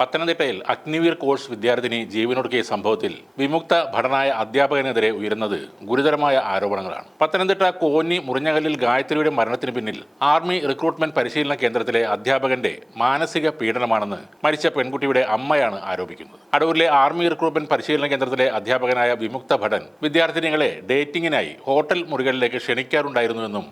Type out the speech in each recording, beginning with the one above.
പത്തനംതിട്ടയിൽ അഗ്നിവീർ കോഴ്സ് വിദ്യാർത്ഥിനി ജീവനൊടുക്കിയ സംഭവത്തിൽ വിമുക്ത ഭടനായ അധ്യാപകനെതിരെ ഉയരുന്നത് ഗുരുതരമായ ആരോപണങ്ങളാണ്. പത്തനംതിട്ട കോന്നി മുറിഞ്ഞകല്ലിൽ ഗായത്രിയുടെ മരണത്തിന് പിന്നിൽ ആർമി റിക്രൂട്ട്മെന്റ് പരിശീലന കേന്ദ്രത്തിലെ അധ്യാപകന്റെ മാനസിക പീഡനമാണെന്ന് മരിച്ച പെൺകുട്ടിയുടെ അമ്മയാണ് ആരോപിക്കുന്നത്. അടൂരിലെ ആർമി റിക്രൂട്ട്മെന്റ് പരിശീലന കേന്ദ്രത്തിലെ അധ്യാപകനായ വിമുക്ത ഭടൻ വിദ്യാർത്ഥിനികളെ ഡേറ്റിംഗിനായി ഹോട്ടൽ മുറികളിലേക്ക് ക്ഷണിക്കാറുണ്ടായിരുന്നുവെന്നും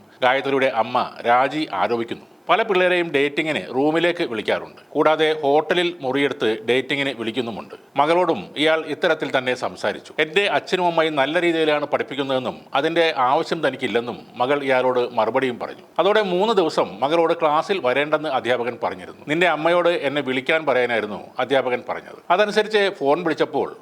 ഗായത്രിയുടെ അമ്മ രാജി ആരോപിക്കുന്നു. പല പിള്ളേരെയും ഡേറ്റിങ്ങിന് റൂമിലേക്ക് വിളിക്കാറുണ്ട്. കൂടാതെ ഹോട്ടലിൽ മുറിയെടുത്ത് ഡേറ്റിങ്ങിന് വിളിക്കുന്നുമുണ്ട്. മകളോടും ഇയാൾ ഇത്തരത്തിൽ തന്നെ സംസാരിച്ചു. എന്റെ അച്ഛനും അമ്മയും നല്ല രീതിയിലാണ് പഠിപ്പിക്കുന്നതെന്നും അതിന്റെ ആവശ്യം തനിക്കില്ലെന്നും മകൾ ഇയാളോട് മറുപടിയും പറഞ്ഞു. അതോടെ മൂന്ന് ദിവസം മകളോട് ക്ലാസ്സിൽ വരേണ്ടെന്ന് അധ്യാപകൻ പറഞ്ഞിരുന്നു. നിന്റെ അമ്മയോട് എന്നെ വിളിക്കാൻ പറയാനായിരുന്നു അധ്യാപകൻ പറഞ്ഞത്. അതനുസരിച്ച് ഫോൺ വിളിച്ചപ്പോൾ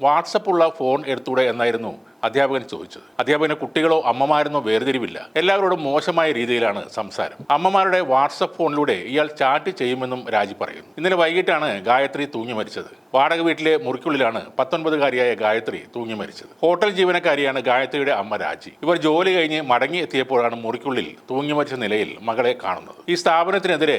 വാട്സപ്പുള്ള ഫോൺ എടുത്തൂടെ എന്നായിരുന്നു അധ്യാപകൻ ചോദിച്ചത്. അധ്യാപകന് കുട്ടികളോ അമ്മമാരെന്നോ വേർതിരിവില്ല. എല്ലാവരോടും മോശമായ രീതിയിലാണ് സംസാരം. അമ്മമാരുടെ വാട്സപ്പ് ഫോണിലൂടെ ഇയാൾ ചാറ്റ് ചെയ്യുമെന്നും രാജി പറയുന്നു. ഇന്നലെ വൈകിട്ടാണ് ഗായത്രി തൂങ്ങി മരിച്ചത്. വാടക വീട്ടിലെ മുറിക്കുള്ളിലാണ് പത്തൊൻപതുകാരിയായ ഗായത്രി തൂങ്ങി മരിച്ചത്. ഹോട്ടൽ ജീവനക്കാരിയാണ് ഗായത്രിയുടെ അമ്മ രാജി. ഇവർ ജോലി കഴിഞ്ഞ് മടങ്ങി എത്തിയപ്പോഴാണ് മുറിക്കുള്ളിൽ തൂങ്ങി മരിച്ച നിലയിൽ മകളെ കാണുന്നത്. ഈ സ്ഥാപനത്തിനെതിരെ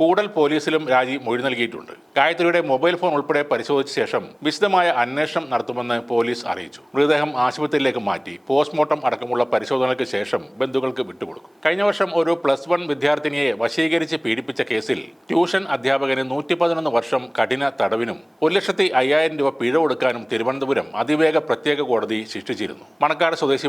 കൂടൽ പോലീസിലും രാജി മൊഴി നൽകിയിട്ടുണ്ട്. ഗായത്രിയുടെ മൊബൈൽ ഫോൺ ഉൾപ്പെടെ പരിശോധിച്ച ശേഷം വിശദമായ അന്വേഷണം നടത്തുമെന്ന് പോലീസ് അറിയിച്ചു. മൃതദേഹം ആശുപത്രിയിലേക്ക് മാറ്റി പോസ്റ്റ്മോർട്ടം അടക്കമുള്ള പരിശോധനയ്ക്ക് ശേഷം ബന്ധുക്കൾക്ക് വിട്ടുകൊടുക്കും. കഴിഞ്ഞ വർഷം ഒരു പ്ലസ് വൺ വിദ്യാർത്ഥിനിയെ വശീകരിച്ച് പീഡിപ്പിച്ച കേസിൽ ട്യൂഷൻ അധ്യാപകന് നൂറ്റി വർഷം കഠിന തടവിനും ഒരു ലക്ഷത്തി അയ്യായിരം രൂപ പിഴ കൊടുക്കാനും തിരുവനന്തപുരം അതിവേഗ പ്രത്യേക കോടതി ശിക്ഷിച്ചിരുന്നു. മണക്കാട് സ്വദേശി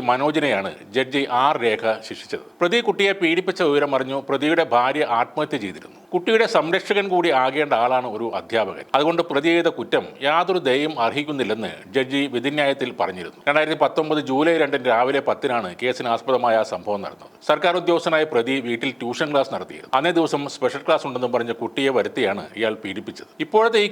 മനോജിനെയാണ് ജഡ്ജി ആർ രേഖ ശിക്ഷിച്ചത്. പ്രതി കുട്ടിയെ പീഡിപ്പിച്ച വിവരം അറിഞ്ഞു പ്രതിയുടെ ഭാര്യ ആത്മഹത്യ ചെയ്തിരുന്നു. കുട്ടിയുടെ സംരക്ഷകൻ കൂടി ആകേണ്ട ആളാണ് ഒരു അധ്യാപകൻ. അതുകൊണ്ട് പ്രതി ചെയ്ത കുറ്റം യാതൊരു ദയയും അർഹിക്കുന്നില്ലെന്ന് ജഡ്ജി വിധിന്യായത്തിൽ പറഞ്ഞിരുന്നു. രണ്ടായിരത്തി പത്തൊമ്പത് ജൂലൈ രണ്ടിന് രാവിലെ പത്തിനാണ് കേസിന് ആസ്പദമായ സംഭവം നടന്നത്. സർക്കാർ ഉദ്യോഗസ്ഥനായ പ്രതി വീട്ടിൽ ട്യൂഷൻ ക്ലാസ് നടത്തിയിരുന്നു. അന്നേ ദിവസം സ്പെഷ്യൽ ക്ലാസ് ഉണ്ടെന്നും പറഞ്ഞ കുട്ടിയെ വരുത്തിയാണ് ഇയാൾ പീഡിപ്പിച്ചത്. ഇപ്പോഴത്തെ ഈ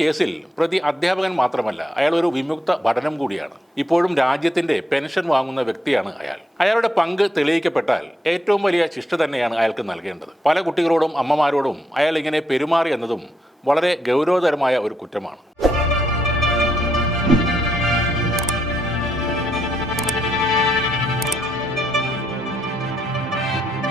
കേസിൽ പ്രതി അധ്യാപകൻ മാത്രമല്ല അയാൾ ഒരു വിമുക്ത പഠനം കൂടിയാണ്. ഇപ്പോഴും രാജ്യത്തിന്റെ പെൻഷൻ വാങ്ങുന്ന വ്യക്തിയാണ് അയാൾ. അയാളുടെ പങ്ക് തെളിയിക്കപ്പെട്ടാൽ ഏറ്റവും വലിയ ശിക്ഷ തന്നെയാണ് അയാൾക്ക് നൽകേണ്ടത്. പല കുട്ടികളോടും അമ്മമാരോടും അയാൾ ഇങ്ങനെ പെരുമാറി എന്നതും വളരെ ഗൗരവതരമായ ഒരു കുറ്റമാണ്.